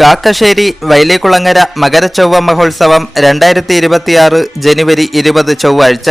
കാക്കശ്ശേരി വൈലേക്കുളങ്ങര മകരച്ചൊവ്വ മഹോത്സവം രണ്ടായിരത്തി ഇരുപത്തിയാറ് ജനുവരി ഇരുപത് ചൊവ്വാഴ്ച.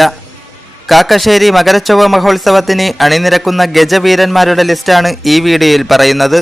കാക്കശ്ശേരി മകരച്ചൊവ്വ മഹോത്സവത്തിന് അണിനിരക്കുന്ന ഗജവീരന്മാരുടെ ലിസ്റ്റാണ് ഈ വീഡിയോയിൽ പറയുന്നത്.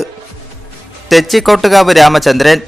തെച്ചിക്കോട്ടുകാവ് രാമചന്ദ്രൻ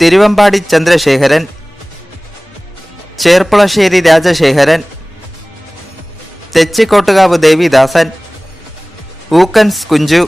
തിരുവമ്പാടി ചന്ദ്രശേഖരൻ ചേർപ്പുളശ്ശേരി രാജശേഖരൻ തെച്ചിക്കോട്ടുകാവ് ദേവിദാസൻ ഊക്കൻസ് കുഞ്ചു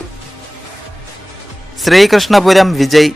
ശ്രീകൃഷ്ണപുരം വിജയ്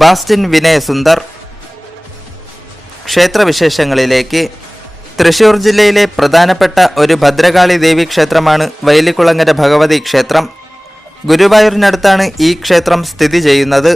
ബാസ്റ്റിൻ വിനയ സുന്ദർ. ക്ഷേത്രവിശേഷങ്ങളിലേക്ക് തൃശൂർ ജില്ലയിലെ പ്രധാനപ്പെട്ട ഒരു ഭദ്രകാളി ദേവി ക്ഷേത്രമാണ് വൈലിക്കുളങ്ങര ഭഗവതി ക്ഷേത്രം. ഗുരുവായൂരിനടുത്താണ് ഈ ക്ഷേത്രം സ്ഥിതി ചെയ്യുന്നത്.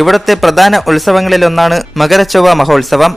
ഇവിടുത്തെ പ്രധാന ഉത്സവങ്ങളിലൊന്നാണ് മകരച്ചൊവ്വ മഹോത്സവം.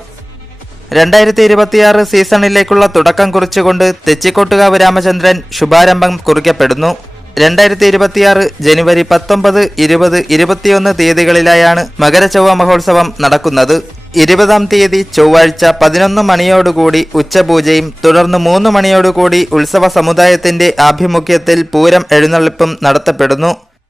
രണ്ടായിരത്തി ഇരുപത്തിയാറ് സീസണിലേക്കുള്ള തുടക്കം കുറിച്ചുകൊണ്ട് തെച്ചിക്കോട്ടുകാവ് രാമചന്ദ്രൻ ശുഭാരംഭം കുറിക്കപ്പെടുന്നു. രണ്ടായിരത്തി ഇരുപത്തിയാറ് ജനുവരി പത്തൊമ്പത് ഇരുപത് ഇരുപത്തിയൊന്ന് തീയതികളിലായാണ് മകരചൊവ്വ മഹോത്സവം നടക്കുന്നത്. ഇരുപതാം തീയതി ചൊവ്വാഴ്ച പതിനൊന്ന് മണിയോടുകൂടി ഉച്ചപൂജയും തുടർന്ന് മൂന്ന് മണിയോടുകൂടി ഉത്സവ സമുദായത്തിന്റെ ആഭിമുഖ്യത്തിൽ പൂരം എഴുന്നള്ളിപ്പും നടത്തപ്പെടുന്നു.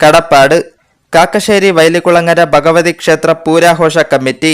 കടപ്പാട് കാക്കശ്ശേരി വൈലിക്കുളങ്ങര ഭഗവതി ക്ഷേത്ര പൂരാഘോഷ കമ്മിറ്റി